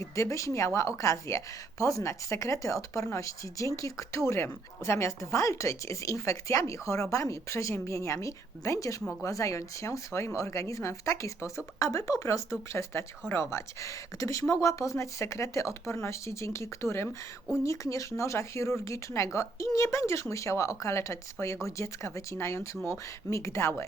gdybyś miała okazję poznać sekrety odporności, dzięki którym zamiast walczyć z infekcjami, chorobami, przeziębieniami, będziesz mogła zająć się swoim organizmem w taki sposób, aby po prostu przestać chorować. Gdybyś mogła poznać sekrety odporności, dzięki którym unikniesz noża chirurgicznego i nie będziesz musiała okaleczać swojego dziecka, wycinając mu migdały.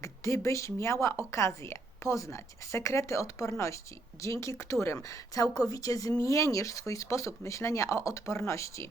Gdybyś miała okazję poznać sekrety odporności, dzięki którym całkowicie zmienisz swój sposób myślenia o odporności,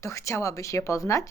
to chciałabyś je poznać?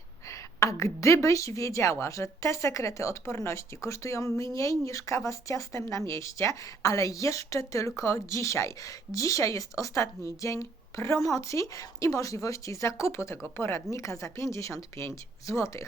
A gdybyś wiedziała, że te sekrety odporności kosztują mniej niż kawa z ciastem na mieście, ale jeszcze tylko dzisiaj. Dzisiaj jest ostatni dzień promocji i możliwości zakupu tego poradnika za 55 zł.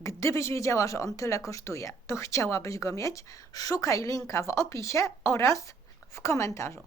Gdybyś wiedziała, że on tyle kosztuje, to chciałabyś go mieć? Szukaj linka w opisie oraz w komentarzu.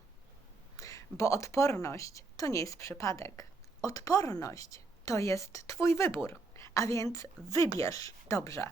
Bo odporność to nie jest przypadek. Odporność to jest Twój wybór. A więc wybierz dobrze.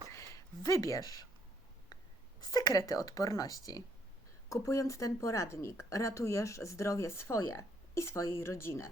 Wybierz sekrety odporności. Kupując ten poradnik, ratujesz zdrowie swoje i swojej rodziny.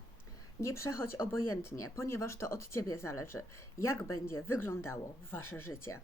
Nie przechodź obojętnie, ponieważ to od Ciebie zależy, jak będzie wyglądało Wasze życie.